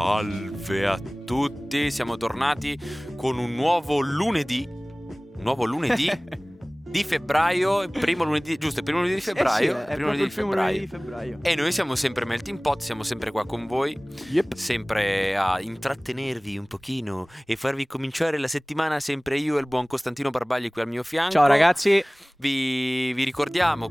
Salve a tutti, siamo tornati con un nuovo lunedì. Un nuovo lunedì di febbraio, primo lunedì, giusto, il primo lunedì di febbraio, Eh sì, primo lunedì il primo febbraio. lunedì di febbraio. E noi siamo sempre Melting Pot, siamo sempre qua con voi, Yep. sempre a intrattenervi un pochino e farvi cominciare la settimana sempre io e il buon Costantino Barbagli qui al mio fianco. Ciao ragazzi, Vi, vi ricordiamo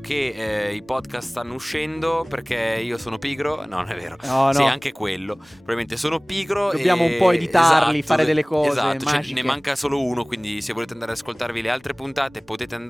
che eh, i podcast stanno uscendo perché io sono pigro. No, non è vero. No, Sì, no. anche quello. Probabilmente sono pigro. Dobbiamo e- un po' editarli, esatto, fare delle cose Esatto, cioè, ne manca solo uno. Quindi, se volete andare ad ascoltarvi le altre puntate, potete andare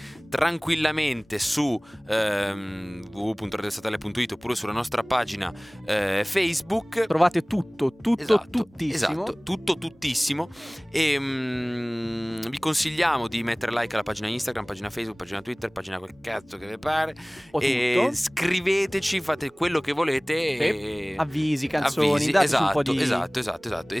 tranquillamente su ehm, www.radiostatale.it oppure sulla nostra pagina eh, Facebook. trovate tutto, tutto, Esatto, tuttissimo. Esatto, tutto, tuttissimo. E mm, vi consigliamo di mettere like alla pagina Instagram, pagina Facebook, pagina Twitter, pagina quel cazzo che vi pare. O e tutto. scriveteci, fate quello che volete. E... Avvisi, canzoni, Avvisi, esatto, un po' di esatto, esatto, esatto. E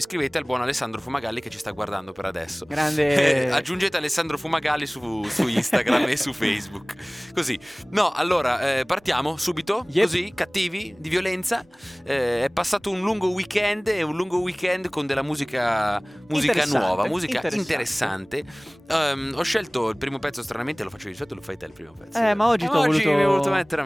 scrivete al buon Alessandro Fumagalli che ci sta guardando per adesso. grande Eh, aggiungete Alessandro Fumagalli su, su Instagram e su Facebook. Così. No, allora, eh, partiamo subito. Yep. Così, cattivi, di violenza. Eh, è passato un lungo weekend e un lungo weekend con della musica, musica Interessante, nuova, musica interessante. interessante. Ehm, ho scelto il primo pezzo, stranamente lo faccio di solito, lo fai te il primo pezzo. Eh, ma oggi t'ho oggi voluto- mi hai voluto mettere a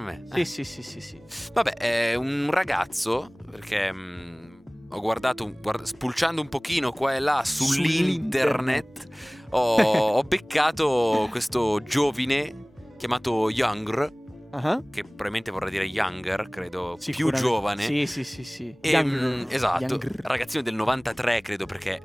me. Sì, Eh. sì, sì, sì, sì. Vabbè, è un ragazzo, perché mh, ho guardato, guarda- spulciando un pochino qua e là sull'internet, ho, ho beccato questo giovine chiamato Youngr, Ah, che probabilmente vorrà dire Younger, credo, più giovane. Sì, sì, sì, sì. E, Younger. mh, esatto, Younger. ragazzino del 93, credo, perché,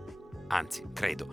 anzi, credo,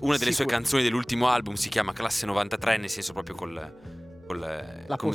una delle sue canzoni dell'ultimo album si chiama Classe 93, nel senso proprio col... col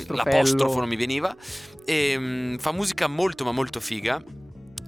l'apostrofo non mi veniva. E, mh, fa musica molto ma molto figa.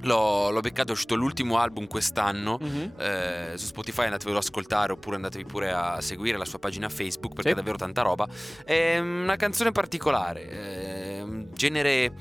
L'ho, l'ho beccato, è uscito l'ultimo album quest'anno. Mhm. Eh, su Spotify andatevelo ad ascoltare oppure andatevi pure a seguire la sua pagina Facebook perché Sì. è davvero tanta roba. È una canzone particolare, un genere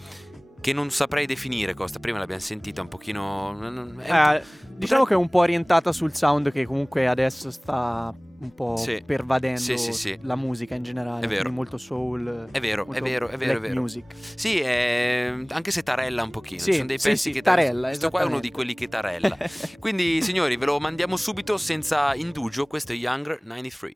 che non saprei definire, Costa. Prima l'abbiamo sentita un pochino... un- Eh, diciamo che è un po' orientata sul sound che comunque adesso sta un po' Sì. pervadendo Sì, sì, sì. la musica in generale. È vero. molto soul. È vero, è vero, è vero, è vero. music. Sì, è- anche se tarella un pochino. Sì, Ci sono dei sì, pezzi sì, che tarella, Questo qua è uno di quelli che tarella. Quindi, signori, ve lo mandiamo subito senza indugio. Questo è Younger 93.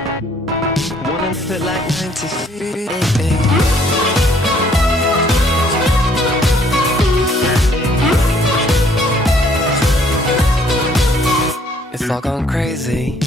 Wanna put like 93 It's all gone crazy.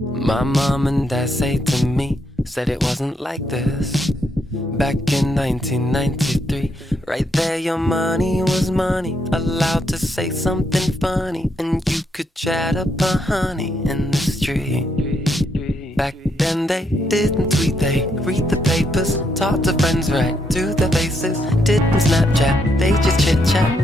My mom and dad say to me, said it wasn't like this. Back in 1993, right there, your money was money. Allowed to say something funny, and you could chat up a honey in the street. Back then they didn't tweet, they read the papers, talked to friends right to their faces. Didn't Snapchat, they just chit chat.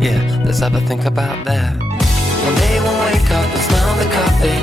Yeah, let's have a think about that. Day we'll wake up and smell the coffee.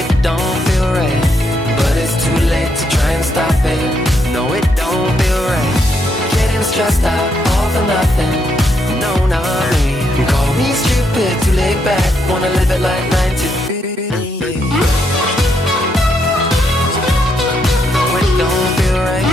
It don't feel right, but it's too late to try and stop it. No, it don't feel right. Getting stressed out, all for nothing. No, not me. Call me stupid, too laid back. Wanna live it like 93. It don't feel right.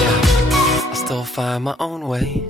Yeah, I still find my own way.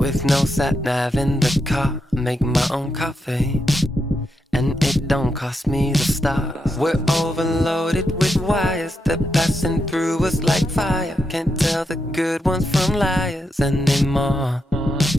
With no sat nav in the car, make my own coffee. And it don't cost me the stars. We're overloaded with wires. They're passing through us like fire. Can't tell the good ones from liars anymore.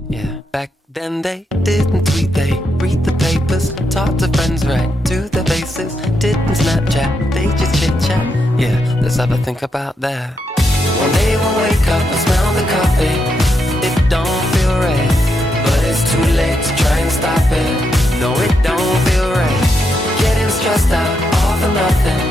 Yeah, back then they didn't tweet, they read the papers, talk to friends right to their faces. Didn't Snapchat, they just chit chat. Yeah, let's have a think about that. One day we'll wake up and smell the coffee it don't feel right. But it's too late to try and stop it. No, it don't feel right. Getting stressed out all for nothing.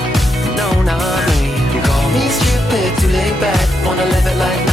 No, not me. You call me stupid, too laid back. Wanna live it like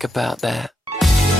think about that.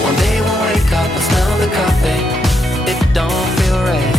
One day we'll wake up and smell the coffee. It don't feel right,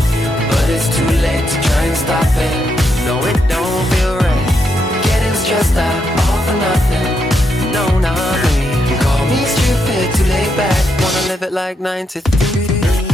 but it's too late to try and stop it. No, it don't feel right. Getting stressed out, all for nothing. No, not me. You call me stupid, too laid back. Wanna live it like 93.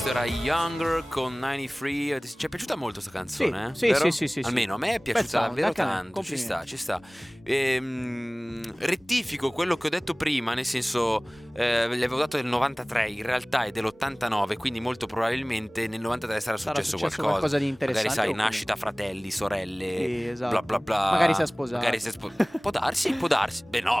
Era Younger con 93. Ci è piaciuta molto questa canzone? Sì, eh? sì, sì, sì, sì. Almeno a me è piaciuta sound, davvero tanto. Ci sta, ci sta. Ehm, rettifico quello che ho detto prima, nel senso, eh, le avevo dato del 93, in realtà è dell'89, quindi molto probabilmente nel 93 sarà Sarà successo, successo qualcosa. qualcosa di interessante, Magari sai, nascita, fratelli, sorelle, Sì, esatto. bla bla bla. Magari si è sposato. Magari si è spo- può darsi, può darsi. Beh no,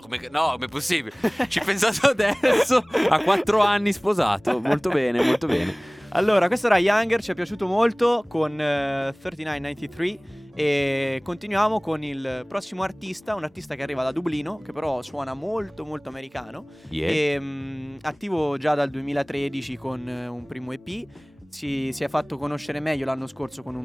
come, no, come è possibile? Ci pensato adesso, a quattro anni sposato. Molto bene, molto bene. Allora, questo era Younger, ci è piaciuto molto con eh, 3993 e continuiamo con il prossimo artista, un artista che arriva da Dublino, che però suona molto molto americano, e, mm, attivo già dal 2013 con eh, un primo EP. Si, si è fatto conoscere meglio l'anno scorso con un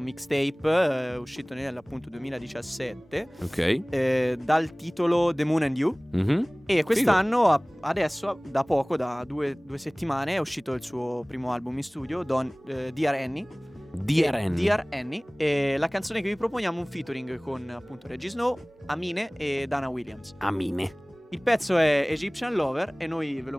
mixtape eh, uscito nell'appunto 2017 Ok. eh, dal titolo The Moon and You. Mhm. E quest'anno, a- adesso, da poco, da due, due settimane, è uscito il suo primo album in studio, Don, eh, Dear Annie. Dear Annie. Dear Annie. E la canzone che vi proponiamo è un featuring con appunto Reggie Snow, Amine e Dana Williams. Amine. Il pezzo è Egyptian Lover e noi ve lo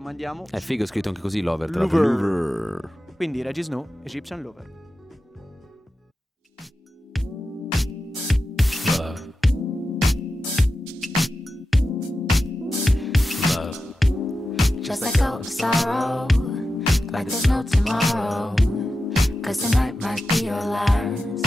mandiamo. È figo, è scritto anche così Lover. tra Lover. L'altro. Lover. Quindi Reggie Snow, Egyptian Lover. Love. Love. Just let go of sorrow, like there's no tomorrow. Cause tonight might be your last.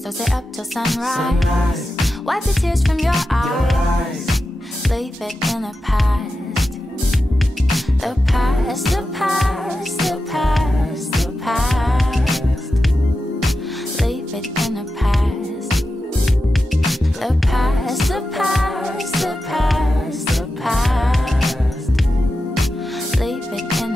So stay up till sunrise. Wipe the tears from your eyes. Leave it in. The past, the past, the past, the past.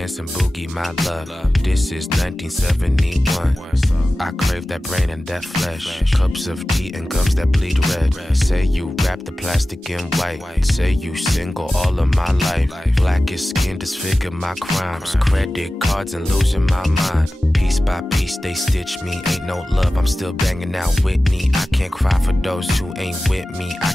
And boogie, my love. This is 1971. I crave that brain and that flesh. Cups of tea and gums that bleed red. Say you wrap the plastic in white. Say you single all of my life. Blackest skin disfigure my crimes. Credit cards and losing my mind. Piece by they stitch me. Ain't no love, I'm still banging out Whitney. I can't cry for those who ain't with me. I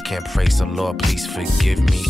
can't praise the Lord, please forgive me.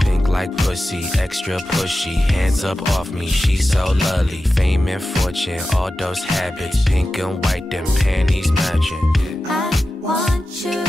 Pink like pussy, extra pushy. Hands up off me, she's so lovely. Fame and fortune, all those habits. Pink and white, them panties matching. I want you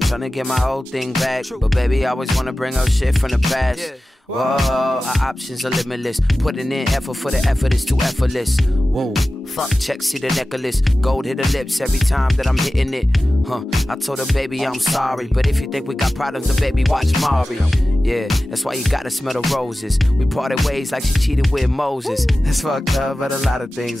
ring, get my old thing back. But baby, I always wanna bring up shit from the past. Whoa, our options are limitless. Putting in effort for the effort is too effortless. Whoa, fuck, check, see the necklace. Gold hit her lips every time that I'm hitting it. Huh, I told her, baby, I'm sorry. But if you think we got problems, then baby, watch Mari. Yeah, that's why you gotta smell the roses. We parted ways like she cheated with Moses. That's fucked up, but a lot of things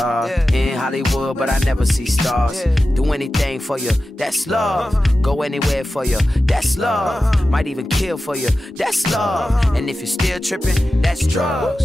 are. In Hollywood, but I never see stars. Do anything for you, that's uh-huh. love. Go anywhere for you, that's uh-huh. love. Might even kill for you, that's uh-huh. love. And if you're still tripping, that's drugs.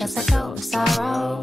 Just let go of sorrow,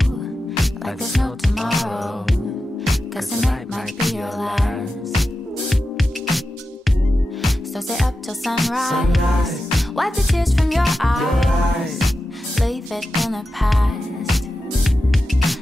like there's no tomorrow. Cause tonight might be your last. So stay up till sunrise. Wipe the tears from your eyes. Leave it in the past.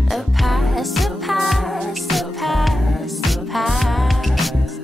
The past, the past, the past, the past.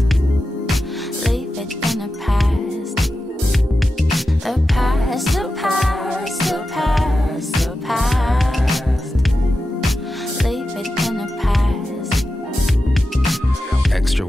Leave it in the past.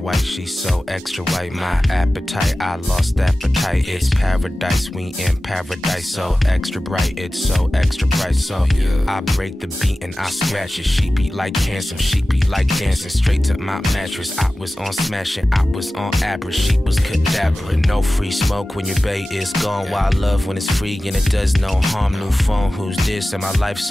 White, she's so extra white. My appetite, I lost appetite. It's paradise, we in paradise. So extra bright, it's so extra bright. So I break the beat and I scratch it. She beat like cancer, she beat like dancing. Straight to my mattress. I was on smashing, I was on average. She was cadaver. No free smoke when your bay is gone. Wild love when it's free and it does no harm. New phone, who's this? And my life's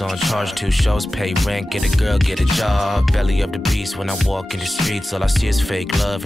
on charge. Two shows, pay rent, get a girl, get a job. Belly of the beast when I walk in the streets. All I see is fake love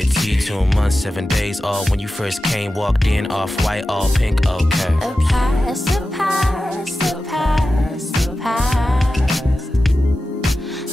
and security. Two months, seven days. All when you first came, walked in, off white, all pink, okay. The past, the past.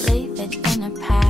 Leave it in the past.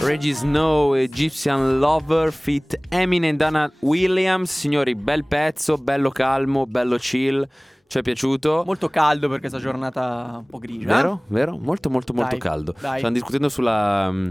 Reggie Snow, Egyptian Lover, fit Eminem Dana Williams. Signori, bel pezzo, bello calmo, bello chill. Ci è piaciuto? Molto caldo per questa giornata un po' grigia. Vero? Vero? Molto molto molto Dai, caldo. dai. Stanno discutendo sulla... mm,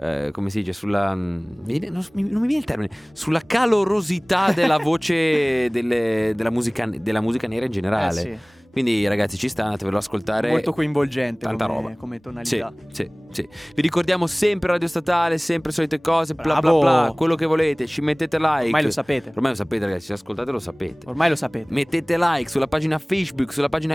eh, come si dice? Sulla... mm, non, mi- non mi viene il termine. Sulla calorosità della voce delle- della, musica, della musica nera in Eh, generale. sì. Quindi ragazzi ci sta, andatevelo ad ascoltare. Molto coinvolgente Tanta come, roba. come Sì, tonalità. sì, sì. Vi ricordiamo sempre Radio Statale, sempre solite cose, bla bla Bravo. bla, quello che volete, ci mettete like. Ormai lo sapete. Ormai lo sapete ragazzi, se ascoltate lo sapete. Ormai lo sapete. Mettete like sulla pagina Facebook, sulla pagina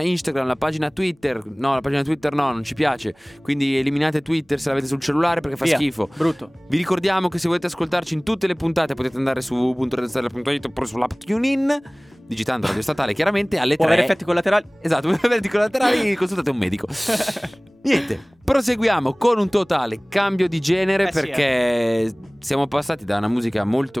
Instagram, la pagina Twitter. No, la pagina Twitter no, non ci piace. Quindi eliminate Twitter se l'avete sul cellulare perché fa Via. schifo. Brutto. Vi ricordiamo che se volete ascoltarci in tutte le puntate potete andare su www.radiostatale.it oppure sull'app TuneIn, digitando Radio Statale chiaramente alle Può 3. avere effetti collaterali. Esatto, per effetti collaterali consultate un medico. Niente, proseguiamo con un totale cambio di genere Eh sì, perché siamo passati da una musica molto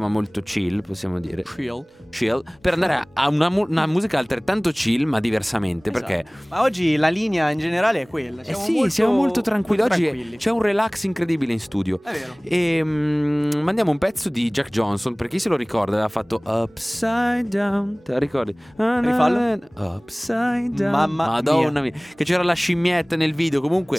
ma molto chill, possiamo dire, Chill. chill, per andare a- una, mu- una musica altrettanto chill ma diversamente perché Esatto. Ma oggi la linea in generale è quella. eh Siamo sì, molto, siamo molto tranquilli. molto Oggi tranquilli. c'è un relax incredibile in studio. È vero. E mm, mandiamo un pezzo di Jack Johnson. Per chi se lo ricorda, aveva fatto Upside Down. Te la ricordi? Rifallo. Upside Down. Mamma Madonna mia. Che c'era la scimmietta nel video. Comunque,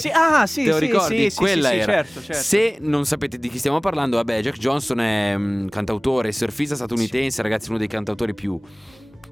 Sì, ah, sì, te lo sì, ricordi? sì, Quella sì, sì, era. certo, certo. Se non sapete di chi stiamo parlando, vabbè, Jack Johnson è mm, cantautore, surfista statunitense, ragazzi, uno dei cantautori più.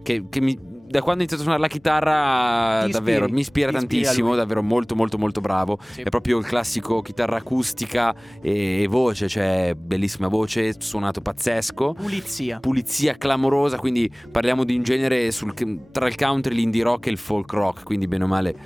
Che, che mi- da quando ho iniziato a suonare la chitarra, Ti davvero ispiri, mi ispira ti ispira tantissimo. lui. Davvero molto, molto, molto bravo. Sì. È proprio il classico chitarra acustica e, voce, cioè bellissima voce, suonato pazzesco. Pulizia. Pulizia clamorosa, quindi parliamo di un genere sul- tra il country, l'indie rock e il folk rock, quindi bene o male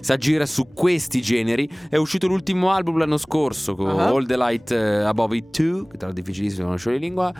si aggira su questi generi. È uscito l'ultimo album l'anno scorso con Ah. All the Light eh, Above It 2, che tra l'altro è difficilissimo non di lingua,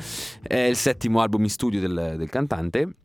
è il settimo album in studio del, del cantante.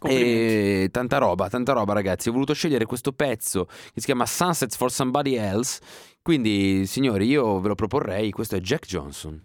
Complimenti. E tanta roba, tanta roba ragazzi. Ho voluto scegliere questo pezzo che si chiama Sunsets for Somebody Else. Quindi, signori, io ve lo proporrei. Questo è Jack Johnson.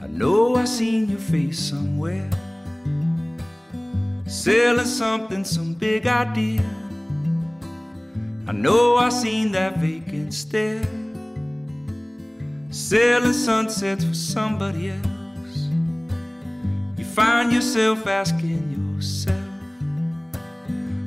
I know I seen your face somewhere. Selling something, some big idea. I know I seen that vacant stare. Selling sunsets for somebody else. You find yourself asking yourself,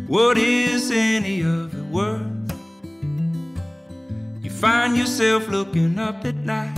what is any of it worth? You find yourself looking up at night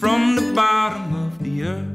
from the bottom of the earth.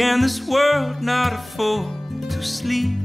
Can this world not afford to sleep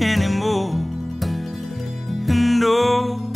anymore? And oh,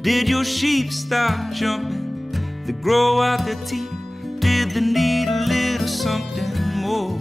did your sheep stop jumping? They grow out their teeth? Did they need a little something more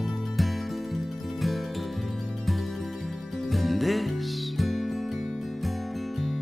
than this?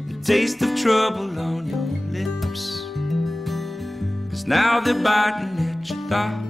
The taste of trouble on your lips. Cause now they're biting at your thoughts.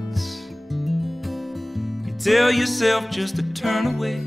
Tell yourself just to turn away.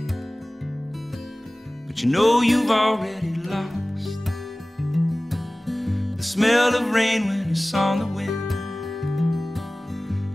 But you know you've already lost. The smell of rain when it's on the wind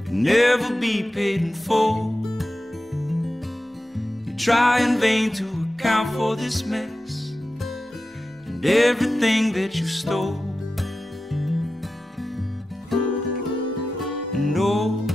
can never be paid in full. You try in vain to account for this mess and everything that you stole. No,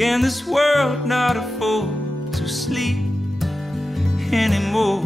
can this world not afford to sleep anymore?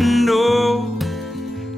And oh,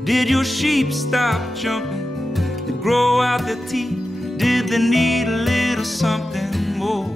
did your sheep stop jumping to grow out their teeth? Did they need a little something more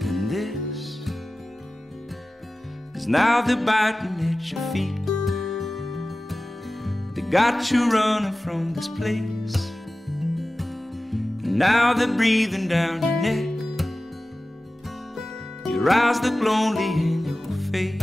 than this? is now they're biting at your feet. They got you running from this place. Now they're breathing down your neck. Your eyes look lonely in your face.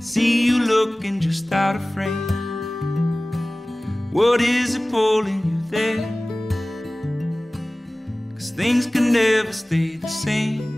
See you looking just out of frame. What is it pulling you there? Cause things can never stay the same.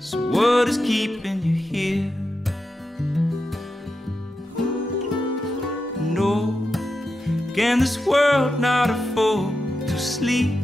So, what is keeping you here? No, can this world not afford to sleep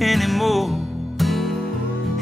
anymore?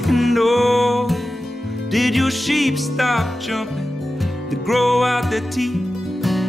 And oh, did your sheep stop jumping to grow out their teeth?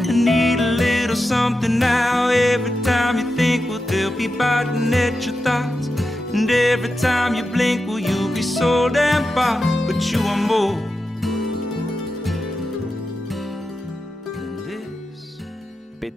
And need a little something now every time you think, well, they'll be biting at your thoughts. And every time you blink, well, you'll be so damn far, but you are more.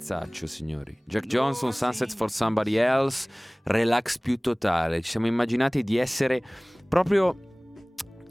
Pezzaccio, signori. Jack Johnson, Sunsets for Somebody Else, relax più totale. Ci siamo immaginati di essere proprio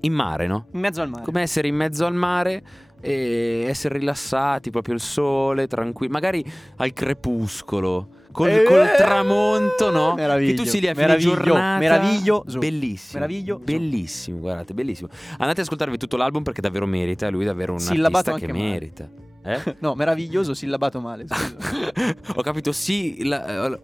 in mare, no? In mezzo al mare. Come essere in mezzo al mare e essere rilassati, proprio il sole, tranquilli, magari al crepuscolo. Col, Eh, col tramonto, no? meraviglio, Che tu si lì a fine meraviglio, giornata. meraviglioso. Bellissimo. Meraviglioso. Bellissimo, guardate, bellissimo. Andate ad ascoltarvi tutto l'album perché davvero merita. Lui è davvero un Sillabato artista che anche male. Eh? No, meraviglioso, sillabato male. ho capito sì, la- eh,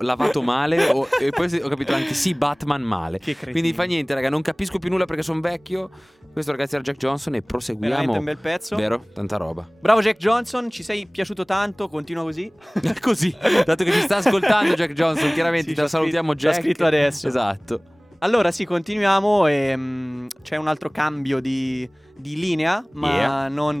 lavato male o- e poi ho capito anche sì, Batman male. Che. Quindi fa niente, raga, non capisco più nulla perché sono vecchio. Questo ragazzi era Jack Johnson e proseguiamo. Veramente un bel pezzo. Vero? Tanta roba. Bravo Jack Johnson, ci sei piaciuto tanto, continua così. Così, dato che ci sta ascoltando Jack Johnson, chiaramente Sì, ti salutiamo scritto- Jack. scritto adesso. Esatto. Allora sì, continuiamo e mm, c'è un altro cambio di, di linea, ma Yeah. non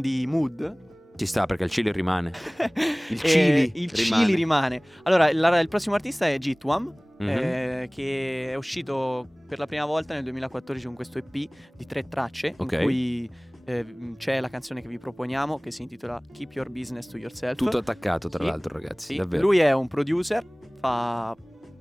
di mood. Ci sta perché il Chile rimane. Il E Chili il rimane. Chili rimane. Allora, la- il prossimo artista è Gitwam, Mhm. eh, che è uscito per la prima volta nel 2014 con questo EP di tre tracce, Ok. in cui eh, c'è la canzone che vi proponiamo, che si intitola Keep Your Business to Yourself. Tutto attaccato, tra Sì, l'altro, ragazzi. Sì, Davvero. Lui è un producer, fa-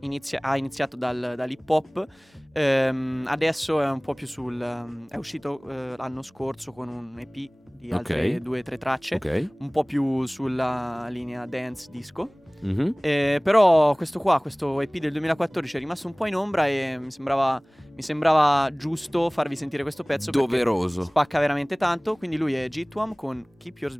inizia- ha iniziato dal- dall'hip hop, ehm, adesso è un po' più sul... um, è uscito eh, l'anno scorso con un EP di altre Ok. due o tre tracce, Ok. un po' più sulla linea dance disco. Mhm. Eh, però questo qua, questo EP del 2014 è rimasto un po' in ombra e mi sembrava, mi sembrava giusto farvi sentire questo pezzo Doveroso. spacca veramente tanto. Quindi lui è Gitwam con Keep Your,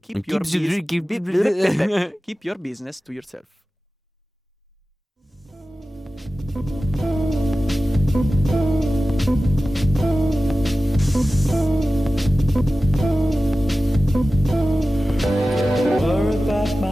keep your, keep your Business to Yourself.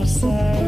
Myself.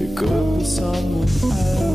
It could be someone else.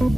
Worry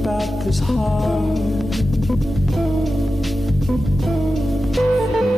about this heart.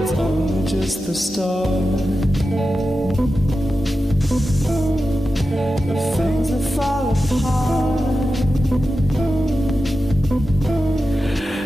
It's only just the start. Of things that fall apart.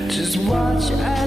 Just watch as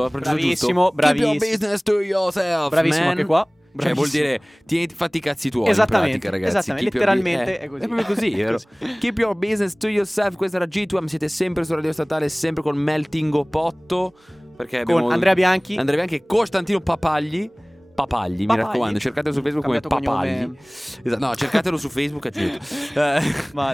G2, giusto? Bravissimo, giusto? Keep your bravissimo. business to yourself, Bravissimo man. anche qua. Cioè, vuol Bravissimo. dire, tieniti, fatti i cazzi tuoi. Esattamente, pratica, ragazzi. esattamente, Keep your letteralmente eh, è così. È proprio così, vero? Keep your business to yourself. Questa era G2. Siete sempre su Radio Statale, sempre con Melting Potto. Perché Con abbiamo Andrea Bianchi. Andrea Bianchi e Costantino Papagli. Papagli, mi Papagli. raccomando, cercatelo su Facebook come Papagli. Esatto, no, cercatelo su Facebook. Eh, Ma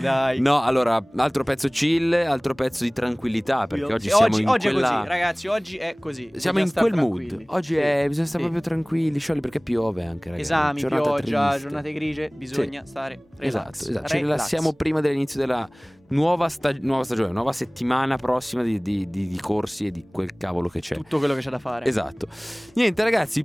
dai. No, allora, altro pezzo chill, altro pezzo di tranquillità, perché oggi Sì, siamo in oggi quella... è così, ragazzi, oggi è così. Siamo in quel mood. Oggi Sì. è, bisogna stare Sì. proprio tranquilli, sciolli, perché piove anche, ragazzi. Esami, Giornata pioggia, triste. giornate grigie, bisogna stare relax. Esatto, esatto. Ci Relax. rilassiamo prima dell'inizio della nuova, sta- nuova stagione, nuova settimana prossima di, di- di- di corsi e di quel cavolo che c'è. Tutto quello che c'è da fare. Esatto. Niente, ragazzi,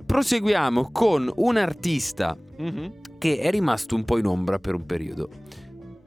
proseguiamo con un artista Mhm. che è rimasto un po' in ombra per un periodo.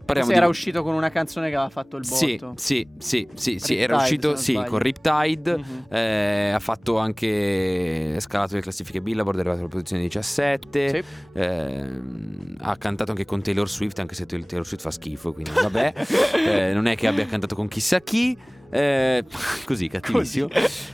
Parliamo Forse di... era uscito con una canzone che aveva fatto il botto. sì, sì, sì, sì, era uscito sì, con Riptide, Mhm. eh, ha fatto anche, è scalato le classifiche Billboard, è arrivato alla posizione 17, Sì. ehm, ha cantato anche con Taylor Swift, anche se Taylor Swift fa schifo, quindi vabbè, Eh, non è che abbia cantato con chissà chi. eh, così, cattivissimo.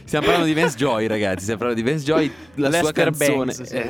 Stiamo parlando di Vance Joy, ragazzi. Stiamo parlando di Vance Joy. La sua canzone, Bangs, sì. eh,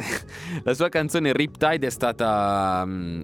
la sua canzone Riptide è stata. mm,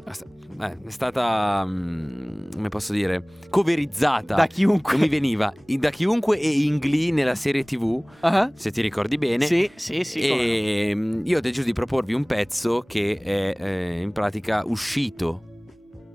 eh, è stata. mm, come posso dire? Coverizzata Da chiunque. Non mi veniva in- da chiunque e in Glee nella serie TV. Ah, Se ti ricordi bene. Sì, sì, sì. come no. E mm, io ho deciso di proporvi un pezzo che è eh, in pratica uscito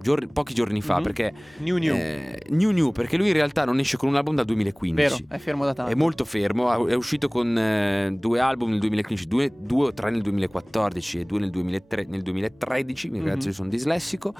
giorni- pochi giorni fa Mhm. perché New New. eh, new New perché lui in realtà non esce con un album dal 2015 Vero, è fermo da tanto. è molto fermo, è uscito con eh, due album nel 2015, due, due o tre nel 2014 e due nel, 2003 nel 2013, mi Mhm. ragazzi sono dislessico.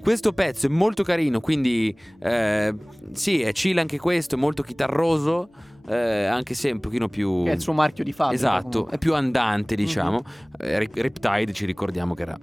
Questo pezzo è molto carino, quindi eh, sì, è chill anche questo, è molto chitarroso, eh, anche se un pochino più... Che è il suo marchio di fabbrica. Esatto, comunque. è più andante diciamo. Mhm. Eh, Rip- Riptide ci ricordiamo che era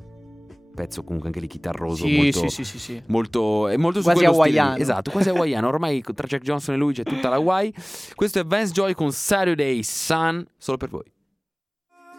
pezzo comunque anche lì chitarroso, Sì, molto... sì, sì, sì, sì. Molto, è molto su Quasi quello stile hawaiano. Esatto, quasi hawaiano. Ormai tra Jack Johnson e lui c'è tutta la Hawaii. Questo è Vance Joy con Saturday Sun, solo per voi.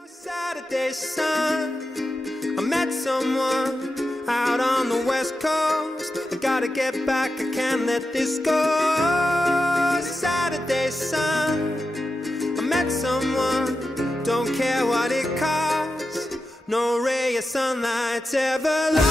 Saturday sun, I met someone out on the west coast. I gotta get back, I can't let this go. Saturday sun, I met someone, don't care what it costs. No ray of sunlight's ever lost.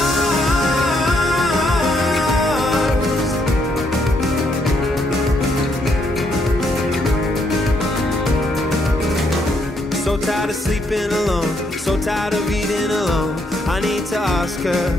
So tired of sleeping alone, so tired of eating alone. I need to ask her,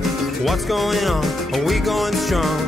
what's going on? Are we going strong?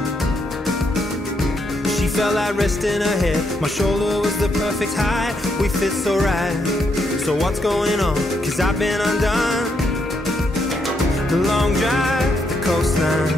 She felt like resting her head. My shoulder was the perfect height. We fit so right. So what's going on? Cause I've been undone. Long drive, the coastline.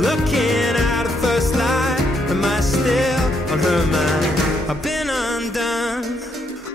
Looking at the first light. Am I still on her mind? I've been undone.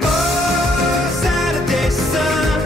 Oh, Saturday sun.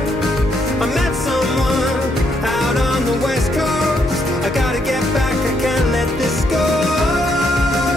I met someone out on the west coast. I gotta get back, I can't let this go.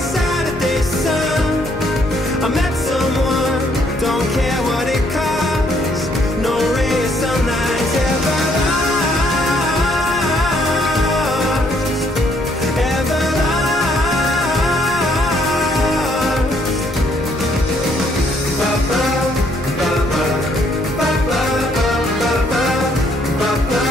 Saturday sun. I met someone, don't care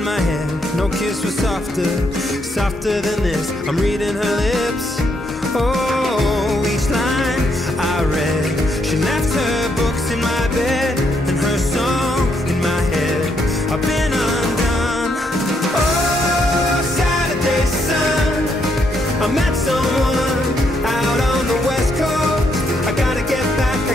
in my hair. No kiss was softer, softer than this. I'm reading her lips. Oh, each line I read. She left her books in my bed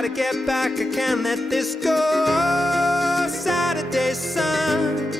gotta get back, I can't let this go. Saturday sun.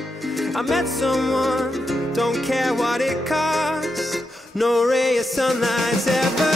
I met someone, don't care what it costs. No ray of sunlight's ever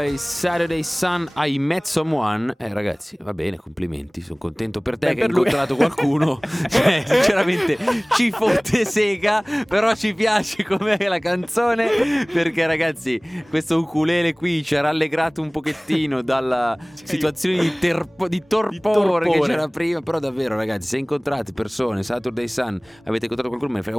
Joy, Saturday Sun, I met someone. Eh ragazzi, va bene, complimenti, sono contento per te Beh, che hai lui. incontrato qualcuno. cioè, sinceramente ci fotte sega, però ci piace com'è la canzone perché ragazzi, questo ukulele qui ci ha rallegrato un pochettino dalla situazione di, terpo- di torpore, che torpore. c'era prima, però davvero ragazzi, se incontrate persone, Saturday Sun, avete incontrato qualcuno, me ne frega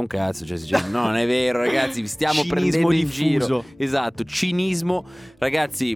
un cazzo, cioè, no, non è vero ragazzi, vi stiamo Cinismo prendendo in diffuso. giro. Esatto, cinismo. Ragazzi,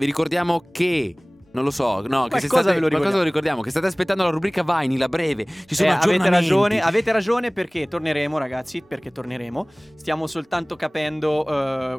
vi ricordiamo che non lo so, no, che state, lo qualcosa ricordiamo. lo ricordiamo, che state aspettando la rubrica Vinyl a breve. Ci sono Eh, avete ragione, avete ragione perché torneremo, ragazzi. Perché torneremo. Stiamo soltanto capendo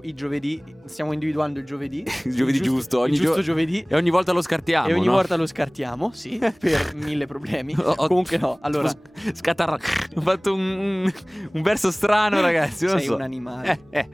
eh, i giovedì. Stiamo individuando il giovedì. Il giovedì giusto, ogni il giusto gio- giovedì. E ogni volta lo scartiamo. e ogni no? volta lo scartiamo, sì, per mille problemi. Ho- Comunque no, allora Scatarra. Ho fatto un, un- un verso strano, ragazzi. Non sei so. un animale. Eh, eh.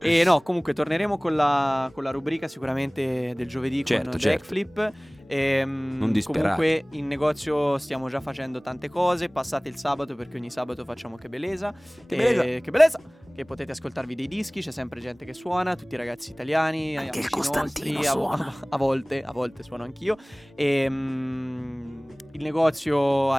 E no, comunque torneremo con la, con la rubrica sicuramente del giovedì Certo, con certo. Backflip. Ehm, Non disperate. comunque in negozio stiamo già facendo tante cose. Passate il sabato perché ogni sabato facciamo che bellezza. Che E- che bellezza! Che potete ascoltarvi dei dischi, c'è sempre gente che suona, tutti i ragazzi italiani. Anche il Costantino nostri, a, suona. a volte, a volte suono anch'io. Ehm, il negozio ha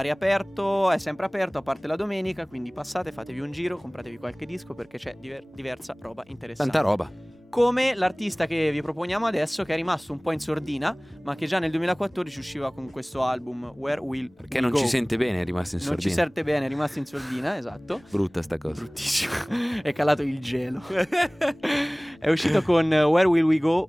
riaperto, è sempre aperto a parte la domenica, quindi passate, fatevi un giro, compratevi qualche disco perché c'è diver- diversa roba interessante. Tanta roba. Come l'artista che vi proponiamo adesso, che è rimasto un po' in sordina, ma che già nel 2014 usciva con questo album Where Will Perché We non Go? ci sente bene, è rimasto in Non ci sordina. sente bene, è rimasto in sordina, esatto. Brutta sta cosa. Bruttissimo. è calato il gelo. è uscito con Where Will We Go,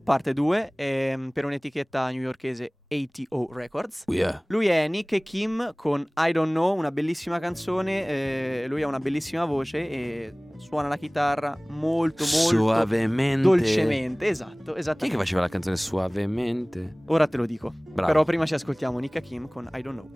parte 2, ehm, per un'etichetta newyorkese ATO Records. Oh, yeah. Lui è Nick Kim con I Don't Know, una bellissima canzone. eh, lui ha una bellissima voce e suona la chitarra molto, molto Suavemente. dolcemente. Esatto, Chi è che faceva la canzone suavemente? Ora te lo dico. Bravo. Però prima ci ascoltiamo Nick Kim con I Don't Know.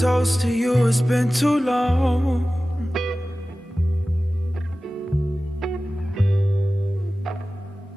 Toast to you, it's been too long.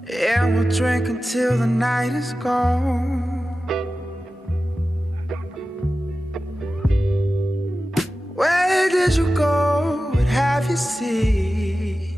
And we'll drink until the night is gone. Where did you go? What have you seen?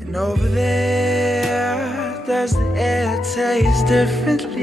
And over there, does the air taste differently?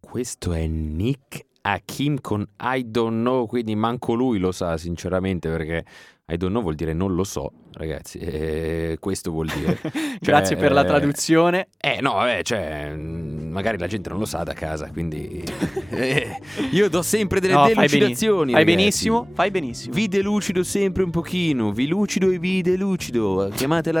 Questo è Nick Hakim con I don't know, quindi manco lui lo sa sinceramente perché I don't know vuol dire non lo so, ragazzi, e questo vuol dire. Cioè, Grazie per la eh, traduzione. Eh no, vabbè, cioè, mh, magari la gente non lo sa da casa, quindi eh, io do sempre delle No, fai delucidazioni. beni- fai benissimo, fai benissimo. Vi delucido sempre un pochino, vi lucido e vi delucido, chiamatela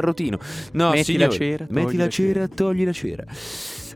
rotino. No, Metti la signori, cera, metti togli la la cera, togli la cera.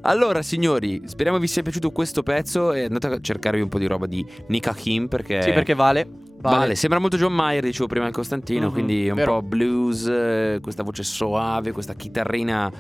Allora, signori, speriamo vi sia piaciuto questo pezzo e andate a cercarvi un po' di roba di Nick Hakim perché Sì, perché vale. Vale. Vale. sembra molto John Mayer, dicevo prima al Costantino, Mhm, quindi un vero. po' blues, eh, questa voce soave, questa chitarrina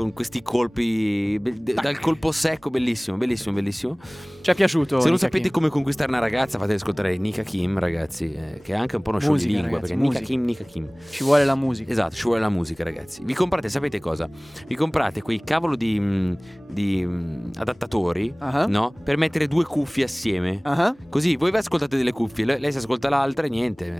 con questi colpi, be- dal colpo secco, bellissimo, bellissimo, bellissimo. Ci è piaciuto. Se non Nick sapete Hakim. come conquistare una ragazza, fate ascoltare Nika Kim, ragazzi, eh, che è anche un po' uno show di lingua, ragazzi, perché Nika musica. Kim, Nika Kim. Ci vuole la musica. Esatto, ci vuole la musica, ragazzi. Vi comprate, sapete cosa? Vi comprate quei cavolo di, mh, di, mh, adattatori, Ah. no? Per mettere due cuffie assieme. Ah. Così voi vi ascoltate delle cuffie, le- lei si ascolta l'altra e niente,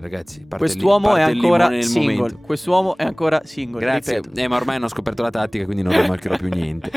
ragazzi. parte lì- Quest'uomo è ancora single. momento. Quest'uomo è ancora single. Grazie. Eh, ma ormai hanno scoperto la tattica, quindi non rimarcherò più niente.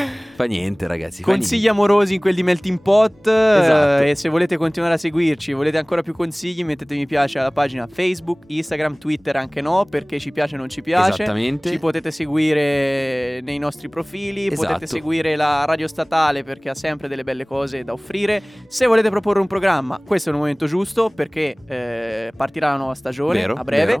Fa niente, ragazzi. fa Consigli amorosi in quel di Melting Pot. eh, Esatto. e se volete continuare a seguirci, volete ancora più consigli, mettete mi piace alla pagina Facebook, Instagram, Twitter anche no, perché ci piace o non ci piace. Esattamente. Ci potete seguire nei nostri profili, Esatto. potete seguire la radio statale perché ha sempre delle belle cose da offrire. Se volete proporre un programma, questo è il momento giusto perché eh, partirà la nuova stagione Vero, a breve.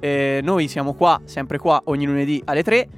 Eh, noi siamo qua, sempre qua, ogni lunedì alle 3.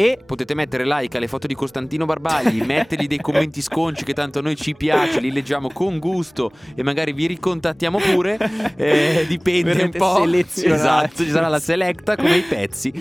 E Potete mettere like alle foto di Costantino Barbagli, mettergli dei commenti sconci che tanto a noi ci piace, li leggiamo con gusto e magari vi ricontattiamo pure. Eh, dipende Verrete un po'. Esatto, ci sarà la selecta come i pezzi.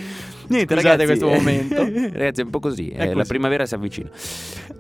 Niente, Scusate ragazzi, questo momento. ragazzi, è un po' così. È eh, così. La primavera si avvicina.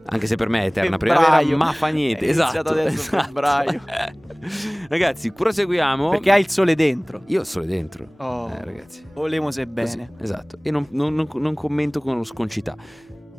Anche se per me è eterna Febbraio. primavera, ma fa niente. È esatto. adesso esatto. febbraio. ragazzi, proseguiamo. perché hai il sole dentro. Io ho il sole dentro. Oh. Eh, ragazzi. Volemo se Così, bene. esatto. E non, non- non- non commento con sconcità.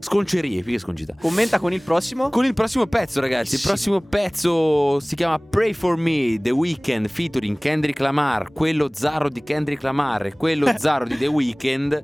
Sconcerie, più che sconcità. Commenta con il prossimo. Con il prossimo pezzo, ragazzi. Il prossimo pezzo si chiama Pray for Me, The Weeknd, featuring Kendrick Lamar. Quello zarro di Kendrick Lamar e quello zarro di The Weeknd.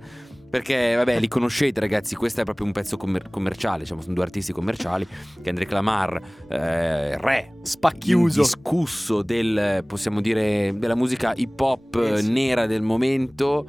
Perché, vabbè, li conoscete, ragazzi. Questo è proprio un pezzo commer- commerciale. Diciamo, sono due artisti commerciali. Kendrick Lamar, eh, re Spacchiuso. indiscusso del, possiamo dire, della musica hip hop Eh, sì. nera del momento.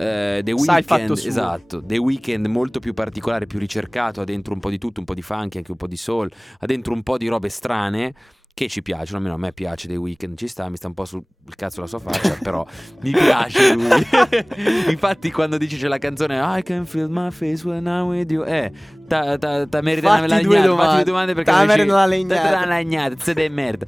Eh, The fatto Weeknd, suo. esatto. The Weeknd molto più particolare, più ricercato. Ha dentro un po' di tutto, un po' di funky, anche un po' di soul. Ha dentro un po' di robe strane. Che ci piacciono, almeno a me piace The Weeknd, ci sta, mi sta un po' sul cazzo la sua faccia, però mi piace lui. Infatti, quando dice c'è la canzone I can feel my face when I'm with you, eh, ta, ta, ta merita una due domande. due domande perché Ta merita una legnata. ta- ta- una lagnata, se dei merda.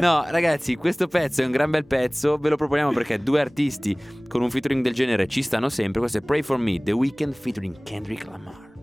No, ragazzi, questo pezzo è un gran bel pezzo, ve lo proponiamo perché due artisti con un featuring del genere ci stanno sempre. Questo è Pray for Me, The Weeknd featuring Kendrick Lamar.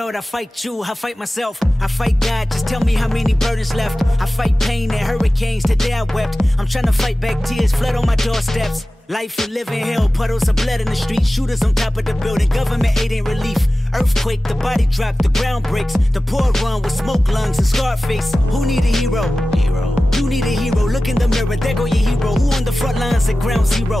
World, I fight you, I fight myself, I fight God. Just tell me how many burdens left. I fight pain and hurricanes. Today I wept. I'm trying to fight back tears, flood on my doorsteps. Life and living hell, puddles of blood in the street, shooters on top of the building. Government aid ain't relief. Earthquake, the body drop, the ground breaks. The poor run with smoke lungs and scarred face. Who need a hero? Hero. You need a hero. Look in the mirror, there go your hero. Who on the front lines at ground zero?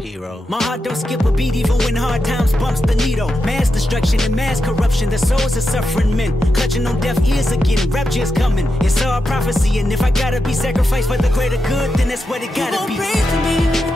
Hero. My heart don't skip a beat even when hard times bumps the needle. Mass destruction and mass corruption. The souls of suffering men. Clutching on deaf ears again. Rapture is coming. It's all prophecy. And if I gotta be sacrificed for the greater good, then that's what it gotta be.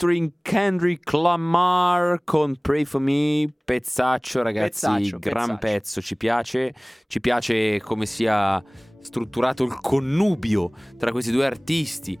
Featuring Kendrick Lamar con Pray For Me, pezzaccio ragazzi, Pezzaccio, gran pezzaccio. pezzo, ci piace, ci piace come sia strutturato il connubio tra questi due artisti,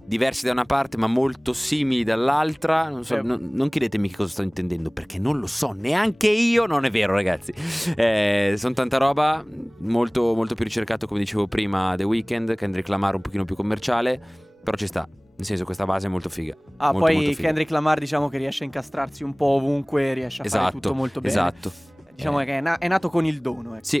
diversi da una parte ma molto simili dall'altra, non, so, Eh. non- non chiedetemi che cosa sto intendendo perché non lo so, neanche io, non è vero ragazzi, eh, sono tanta roba, molto, molto più ricercato come dicevo prima The Weeknd, Kendrick Lamar un pochino più commerciale, però ci sta. Nel senso, questa base è molto figa. Ah, Molto, poi molto figa. Kendrick Lamar diciamo che riesce a incastrarsi un po' ovunque, riesce a fare Esatto, tutto molto bene. esatto. Diciamo che è, na- è nato con il dono. Ecco. Sì,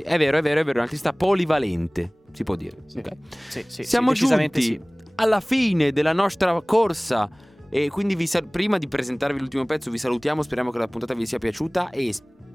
è vero, è vero, è vero. È un artista polivalente, si può dire. Sì. Ok. Sì, sì, Siamo sì, giunti alla fine della nostra corsa. E quindi sal- prima di presentarvi l'ultimo pezzo, vi salutiamo. Speriamo che la puntata vi sia piaciuta. E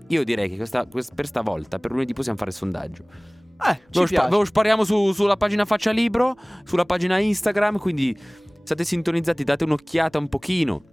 io direi che questa, quest- per stavolta, per lunedì, possiamo fare il sondaggio. Eh, Ve lo, ci spa- ve lo spariamo su- sulla pagina Faccia Libro, sulla pagina Instagram, quindi state sintonizzati, date un'occhiata un pochino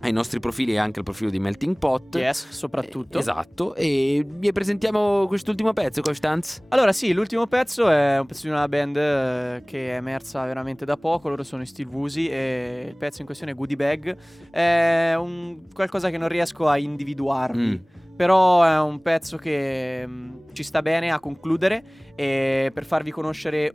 ai nostri profili e anche al profilo di Melting Pot. Yes, soprattutto. Esatto, e vi presentiamo quest'ultimo pezzo, Costanz. Allora sì, l'ultimo pezzo è un pezzo di una band eh, che è emersa veramente da poco, loro sono i Steel Woozy e il pezzo in questione è Goodie Bag, è un- qualcosa che non riesco a individuarvi, Mm. però è un pezzo che mm, ci sta bene a concludere e per farvi conoscere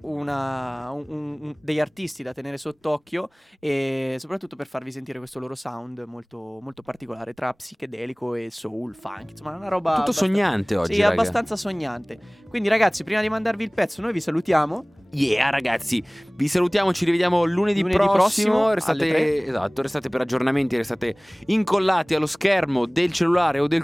una- un- un- degli artisti da tenere sott'occhio e soprattutto per farvi sentire questo loro sound molto, molto particolare tra psichedelico e soul, funk, insomma è una roba... Tutto abbastan- sognante oggi, Sì, raga. abbastanza sognante. Quindi ragazzi, prima di mandarvi il pezzo, noi vi salutiamo. Yeah, ragazzi, vi salutiamo, ci rivediamo lunedì, Lunedì prossimo. prossimo restate, esatto, restate per aggiornamenti, restate incollati allo schermo del cellulare o del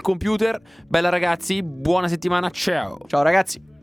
computer. Bella ragazzi, buona settimana, ciao. Ciao ragazzi.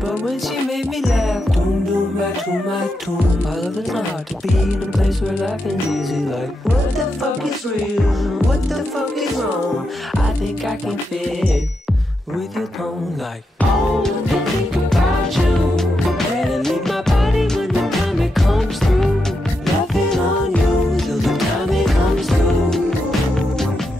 But when she made me laugh, doom doom right to my tune. I love it's not to be in a place where laughing's easy. Like, what the fuck is real? What the fuck is wrong? I think I can fit with your tone. Like, oh,